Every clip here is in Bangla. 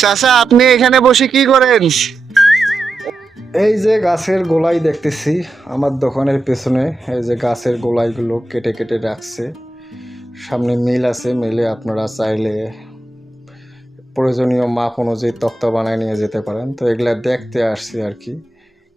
চাচা আপনি এখানে বসে কি করেন? এই যে গাছের গোলাই দেখতেছি আমার দোকানের পেছনে এই যে গাছের গোলাইগুলো কেটে কেটে রাখছে। সামনে মিল আছে মিলে আপনারা চাইলে প্রয়োজনীয় মাপ অনুযায়ী তক্তা বানায় নিয়ে যেতে পারেন। তো এগুলা দেখতে আসছি আর কি।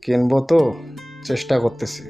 কিনবো তো চেষ্টা করতেছি।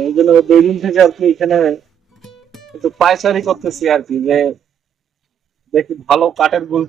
এই জন্য দুই দিন থেকে আর কি এখানে একটু পায়চারি করতেছি আর কি যে দেখি ভালো কাঠের গুল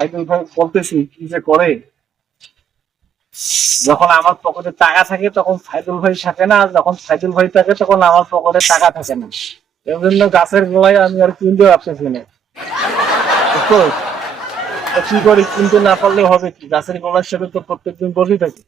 সাইকেল বলতেছি কি যে করে? যখন আমার পকেটে টাকা থাকে তখন সাইদুল ভাই থাকে না। যখন সাইদুল ভাই থাকে তখন আমার পকেটে টাকা থাকে না। এই জন্য গাছের গোড়ায় আমি আর কিনতে পারতেছি না। কি করি কিনতে না পারলে হবে কি? গাছের গোলার সাথে তো প্রত্যেকদিন বসেই থাকি।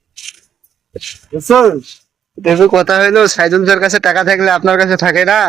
বুঝছ? দেখো কথা হইল সাইদুল স্যার কাছে টাকা থাকলে আপনার কাছে থাকে না?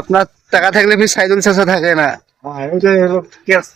আপনার টাকা থাকলে ফির সাইদুল চাচা থাকে না। হ্যাঁ এটাই হলো কেস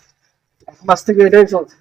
মাস থেকে এটাই চলছে।